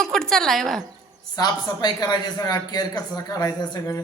घेऊन कुठं चाललाय बा? साफसफाई करायची सगळा केअर कचरा काढायचा सगळं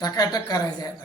टकाटक करायचं आता.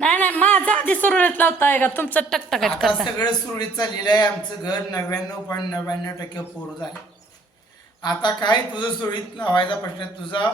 नाही नाही माझा आधी सुरळीत लावताय का? तुमचं टकटकट आता करता सगळं सुरळीत चाललेलं आहे. आमचं घर नव्याण्णव पॉईंट नव्याण्णव टक्के पूर्ण झालं. आता काय तुझं सुरळीत लावायचा प्रश्न आहे. तुझा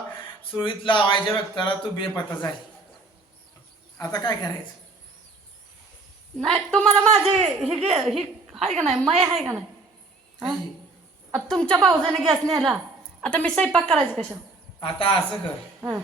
सुरळीत लावायच्या व्यक्तीला तू बेपत्ता झाली. आता काय करायचं? नाही तुम्हाला माझे हे गे- हे आहे का नाही? मय आहे का नाही. आता तुमच्या भाऊजाने गॅस नेला आता मी स्वयंपाक करायचं कशा आता असं कर. हं,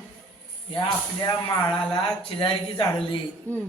या आपल्या माळाला चिलारीची झाडली. हं.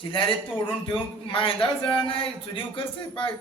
चिलारी तोडून ठेवून मांदा जळा नाही चुलीव कसं पाय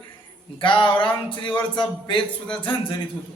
गावरान चुलीवरचा बेत सुद्धा झणझणीत होतो.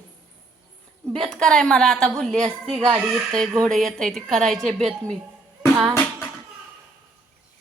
बेत कराय मला आता बोलली असती गाडी येतय घोडे येतय ते करायचे बेत मी. हा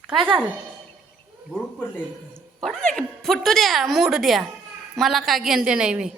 काय झालं? बुडूक पडले. पडू दे की फुटू द्या मोडू द्या. मला काय घेण दे नाही मी.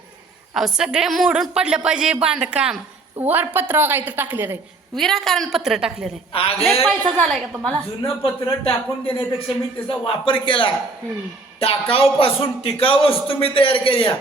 अहो सगळे मोडून पडले पाहिजे बांधकाम. वर पत्र काहीतरी टाकले रे. विराकारण पत्र टाकले रे. अगं. लय पैसा झालाय का तुम्हाला? जुनं पत्र टाकून देण्यापेक्षा मी त्याचा वापर केला. हम्म. टाकाऊ पासून टिकाऊ वस्तू मी तयार केल्या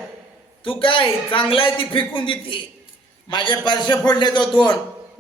तू काय चांगला आहे ती फेकून देते. माझ्या परशे फोडले तो दोन.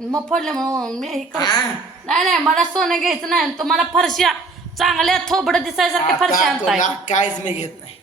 मग पडले म्हणून मी हे हा? नाही नाही मला सोनं घ्यायचं नाही तुम्हाला फरशा चांगल्या थोबड दिसायसारख्या फरशा आता आणताय. तुला काहीच मी घेत नाही.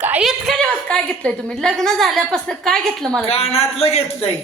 काय इतके दिवस काय घेतलंय तुम्ही? लग्न झाल्यापासून काय घेतलं मला कानातलं घेतलंय.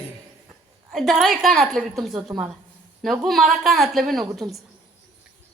धराय कानातलं बी तुमचं तुम्हाला. नको मला कानातलं बी नको तुमचं.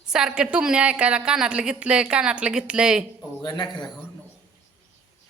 सारखे टुमणे ऐकायला कानातलं घेतलंय कानातलं घेतलंय. अवघड नखरा करू नको.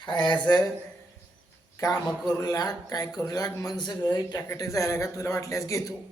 हाय असं काम करू लाग काय करू लाग मग सगळं टाकाटक झालं का तुला वाटल्यास घेतो.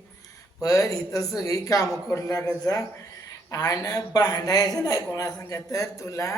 पण इथं सगळी कामं करू लागत जा. आणि भांडायचं नाही कोणा सांगा तर तुला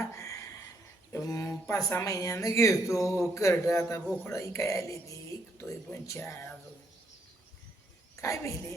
पाच सहा महिन्यानं घेतो करड आता बोकडा ही काय आली ती तो पण चार अजून. काय भेले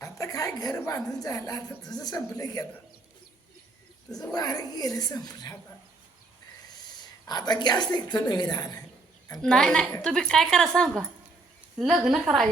आता काय घर बांधून झालं आता तुझं संपलं की आता. तुझं वारं गेलं संपलं आता. आता गॅस निघतो नवीन आला नाही नाही तुम्ही काय करा सांग का? लग्न करा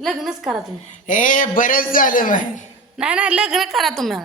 लग्नच करा तुम्ही. हे बरंच झालं नाही नाही लग्न करा तुम्हाला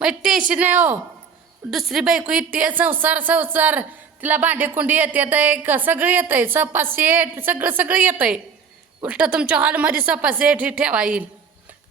मग टेन्शन नाही हो. दुसरी बायको येते संसार संसार. तिला भांडेकुंडी येते येत सगळं येतंय सोफा सेट सगळं सगळं येतंय. उलट तुमच्या हॉलमध्ये सोफा सेट ही ठेवा येईल.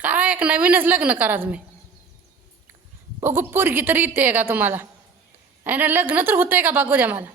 करा एक नवीनच लग्न करा तुम्ही. बघू पोरगी तर येते का तुम्हाला? आणि लग्न तर होतंय का बघू द्या मला.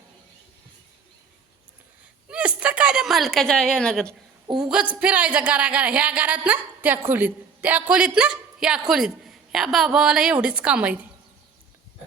नुसतं काय द्या मालकाच्या हे नगर उगच फिरायचं गारा गारा ह्या गारात ना त्या खोलीत. त्या खोलीत ना ह्या खोलीत. ह्या बाबावाला एवढीच काम आहे ती.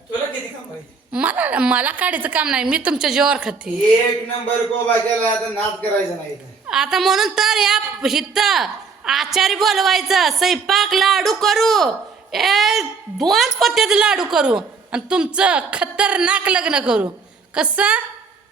तुला किती काम पाहिजे मला मला काढायचं काम नाही मी तुमच्या जेवावर खाते. एक नंबर गोबा केला आता करायचा नाही आता म्हणून तर या हित आचारी बोलवायचं स्वयंपाक लाडू करू ए दोन पत्त्याचे लाडू करू आणि तुमचं खतरनाक लग्न करू. कसं?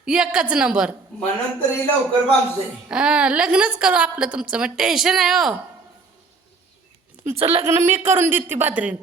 एकच नंबर. म्हणून तरी लवकर बांधतोय. हा, लग्नच करू आपलं तुमचं मग टेन्शन आहे हो. तुमचं लग्न मी करून देते बादरीन.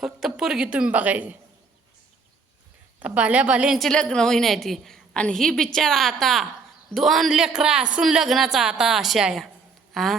फक्त पोरगी तुम्ही बघायची. तर भाल्या भाल्यांची लग्न होईना ती. आणि ही बिचारा आता दोन लेकरा असून लग्नाचा आता आशा आहे. हा?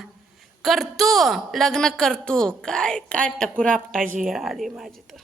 करतो लग्न करतो. काय काय टकुरा आपटायची आली माझी तर.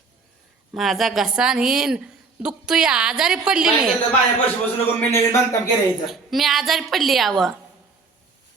माझा घसा आणि दुखतोय आजारी पडली मी. मी आजारी पडली यावं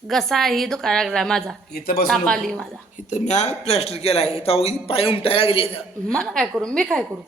घसा ही दुखायला लागला माझा. इथं ताप आली माझा इथं मी प्लॅस्टर केलाय इथं पाय उमटायला लागले इथं. मला काय करू? मी काय करू?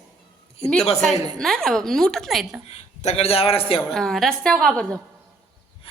मी इथं काय बसायला नाही ना मी उठत नाही इथं. तकडे जावा रस्त्यावर. अं, रस्त्यावर का बरं जाऊ?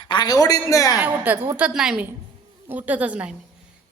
अगं ओढीत ना. नाही उठत उठत नाही मी. उठतच नाही मी.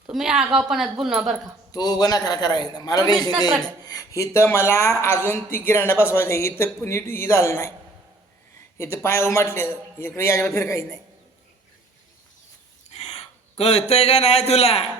तुम्ही आगावपणात बोलणार बरं का. तो वना करा करायचा मला तुम्ही द्यायचं इथं मला अजून ती गिरांड्या बसवायचं आहे. इथं पण नीट ही झालं नाही. इथं पाय उमटले. इकडे याच्या फिर काही नाही. कळतंय का नाही तुला?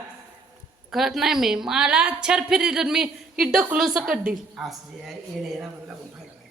कळत नाही मी. मला छर फिरी तर मी. ही ढकलून सकट देईल. असली आहे, येडे ना म्हणून लागून फायदा नाही.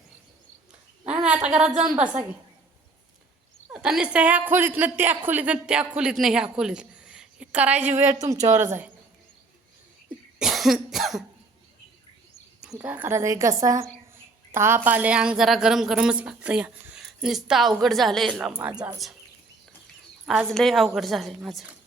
नाही नाही आता घरात जाऊन बसा की. आता नुसतं ह्या खोलीतनं त्या खोलीतनं त्या खोलीतनं ह्या खोलीत. ही करायची वेळ तुमच्यावरच आहे. काय करायचं? आहे घसा ताप आले अंग जरा गरम गरमच लागतं या नुसतं अवघड झालं याला माझं आज. आज लय अवघड झालं माझं.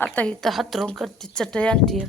आता इथं हातरून करते चटई आणते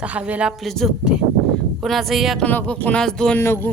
तर हवेला आपली झोपते. कुणाचं एक नको कुणाचं दोन नगू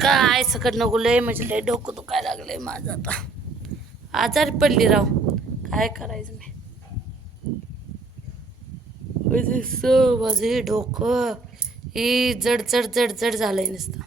काय सकट नको लय म्हणजे लय डोकं दुखायला लागलंय माझं आता. आजारी पडली राव. काय करायचं मी? म्हणजे स माझं हे डोकं ही जड जड जड जड झालंय नुसतं.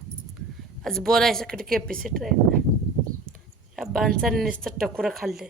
आज बोलायसाठी कॅपॅसिटी राहिलं. या बांचाने नुसतं टकुरं खाल्लंय.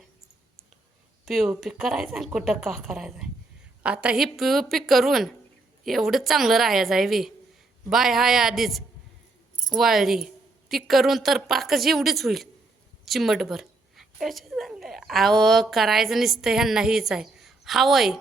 पी ओ पी करायचं आहे कुठं का करायचं? आहे आता ही पी ओ पी करून एवढं चांगलं राहायचं आहे वे बाय हाय आधीच. वाळली. ती करून तर पाकच एवढीच होईल. चिमटभर अहो करायचं नुसतं ह्यांना हीच आहे. हवंय.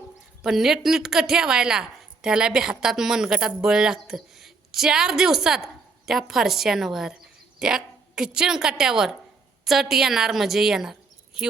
पण नीटनीटकं ठेवायला त्याला बी हातात मनगटात बळ लागतं. चार दिवसात त्या फरशांवर त्या किचन कट्यावर चट येणार म्हणजे येणार. ही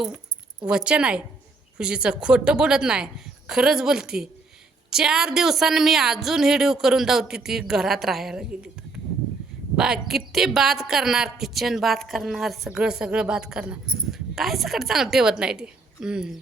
वचन आहे. पूजीचं खोटं बोलत नाही खरंच बोलती. चार दिवसानं मी अजून हिडीव करून धावती ती घरात राहायला गेली. तर बा किती बात करणार किचन बात करणार सगळं सगळं बात करणार. काय सगळं चांगलं ठेवत नाही ते. पण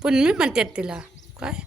पुन्मी म्हणतात तिला. काय?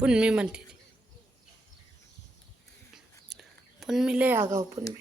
पुन्मी म्हणते ती मी लय आगाव पुन्मी.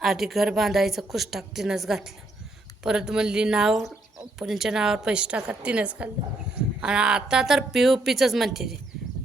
आधी घर बांधायचं खुश टाक तिनंच घातलं. परत म्हणली नाव पणच्या नावावर पैसे टाका तिनंच खाल्लं. आणि आता तर पी ओ पीचंच म्हणते ती.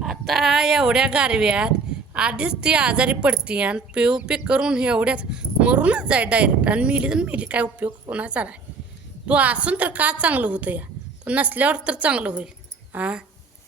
आता एवढ्या गारव्यात आधीच ती आजारी पडती आणि पी ओ पी करून एवढ्यात मरूनच जाय डायरेक्ट आणि मिली तर मिली काय उपयोग कोणाचा नाही. तू असून तर का चांगलं होतं या? तू नसल्यावर तर चांगलं होईल. हां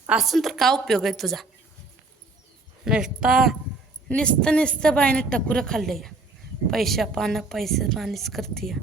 असून तर का उपयोग आहे तुझा? नुसता नुसतं नुसतं बाईने टकुरं खाल्लं या. पैशा पानं पैसे पाणीच करते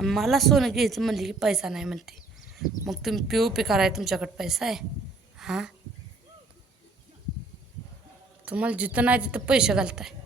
मला सोनं घ्यायचं म्हणली की पैसा नाही म्हणते. मग तुम्ही पी ओ पी कराय तुमच्याकडे पैसा आहे? हां? तुम्हाला जिथं नाही तिथं पैसे घालताय.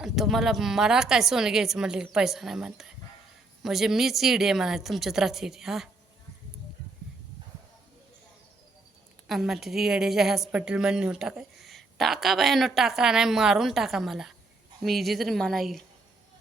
आणि तुम्हाला मला काय सोनं घ्यायचं म्हणलं की पैसा नाही म्हणताय. म्हणजे मीच इडी आहे म्हणा तुमच्यात राहते ती हां? आणि मग ती येड्याच्या हॉस्पिटलमध्ये नेऊन टाकाय. टाका बायानं टाका नाही मारून टाका मला. मी जी तरी मला येईल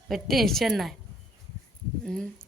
काही टेन्शन नाही.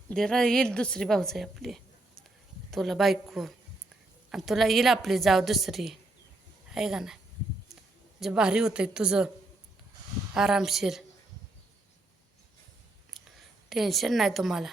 देरा जरा येईल दुसरी भाऊच आहे आपली. तुला बायको. आणि तुला येईल आपली जाव दुसरी. आहे का नाही? जे भारी होतं तुझं. आरामशीर. टेन्शन नाही तुम्हाला.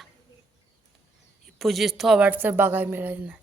पूजेस थोबाडचं बघायला मिळालं नाही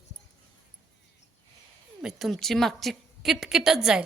मग तुमची मागची किटकिटच जाईल.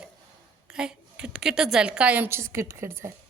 काय? किटकिटच जाईल. कायमचीच किटकिट जाईल.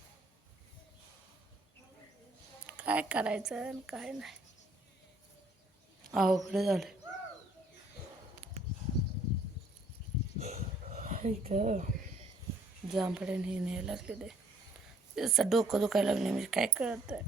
काय करायचं आणि काय नाही. अवघड झालं जांभळे हे न्यायला लागले ते असं डोकं दुखायला लागले म्हणजे काय कळत आहे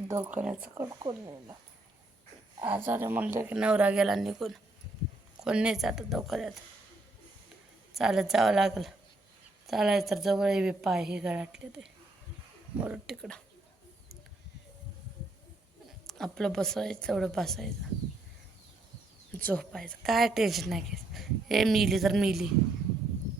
दवाखान्याचं कडकोन नेला? आजारी म्हणलं की नवरा गेला निघून. कोण नाही आता दवाखान्यात? चालत जावं लागलं. चालायचं तर जवळ येवे पाय हे गळाटले ते. मरून तिकडं. आपलं बसवायचं तेवढं बसायचं. झोपायचं. काय टेन्शन नाही घ्यायचं हे मिली तर मिली.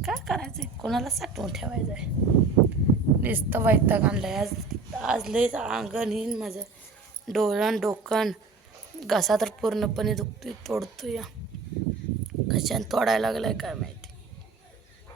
काय करायचं? आहे कोणाला साठवून ठेवायचं आहे? नुसतं वैताग आणलाय. आज आज लयच अंगण येईन माझं. डोळण डोकण घसा तर पूर्णपणे दुखतोय तोडतोय. या घशान तोडायला लागलाय काय माहिती.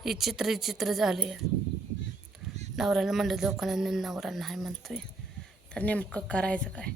ही चित्र झाले नवऱ्याला म्हणलं दुकानाने नवरा नाही म्हणतोय. तर नेमकं करायचं काय?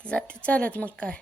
तर जाते चालत मग काय?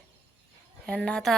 यांना आता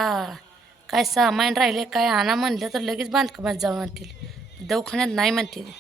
काय सामान राहिले काय आणा म्हणलं तर लगेच बांधकामात जाऊन आणतील दवाखान्यात नाही म्हणतील.